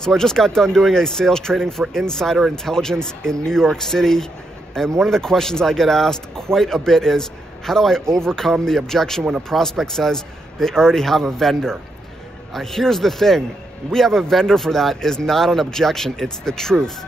So I just got done doing a sales training for Insider Intelligence in New York City. And one of the questions I get asked quite a bit is how do I overcome the objection when a prospect says they already have a vendor? Uh, here's the thing we have a vendor for that is not an objection, it's the truth.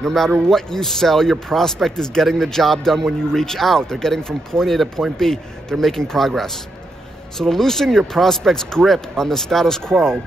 No matter what you sell, your prospect is getting the job done when you reach out. They're getting from point A to point B, they're making progress. So, to loosen your prospect's grip on the status quo,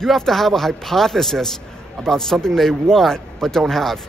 you have to have a hypothesis about something they want but don't have.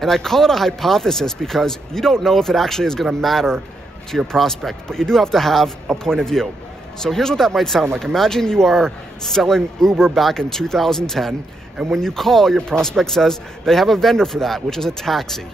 And I call it a hypothesis because you don't know if it actually is going to matter to your prospect, but you do have to have a point of view. So here's what that might sound like. Imagine you are selling Uber back in 2010, and when you call, your prospect says they have a vendor for that, which is a taxi.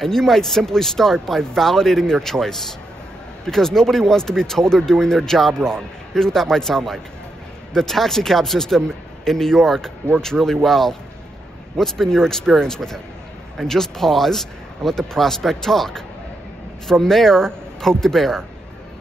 And you might simply start by validating their choice because nobody wants to be told they're doing their job wrong. Here's what that might sound like the taxi cab system in New York works really well. What's been your experience with it? And just pause and let the prospect talk. From there, poke the bear.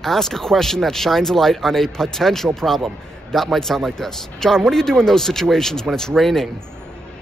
Ask a question that shines a light on a potential problem. That might sound like this John, what do you do in those situations when it's raining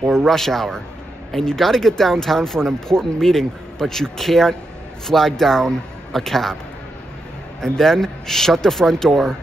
or rush hour and you got to get downtown for an important meeting, but you can't flag down a cab? And then shut the front door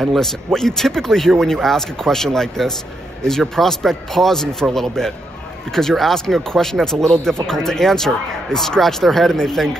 and listen. What you typically hear when you ask a question like this is your prospect pausing for a little bit because you're asking a question that's a little difficult to answer. They scratch their head and they think,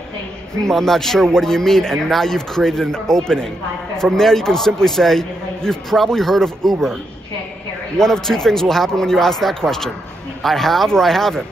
hmm, I'm not sure, what do you mean? And now you've created an opening. From there, you can simply say, You've probably heard of Uber. One of two things will happen when you ask that question I have or I haven't.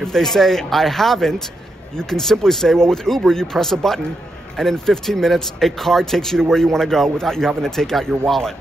If they say, I haven't, you can simply say, Well, with Uber, you press a button and in 15 minutes, a car takes you to where you want to go without you having to take out your wallet.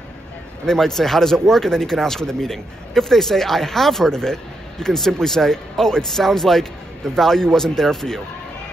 And they might say, How does it work? And then you can ask for the meeting. If they say, I have heard of it, you can simply say, Oh, it sounds like the value wasn't there for you.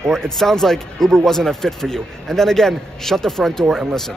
Or it sounds like Uber wasn't a fit for you. And then again, shut the front door and listen.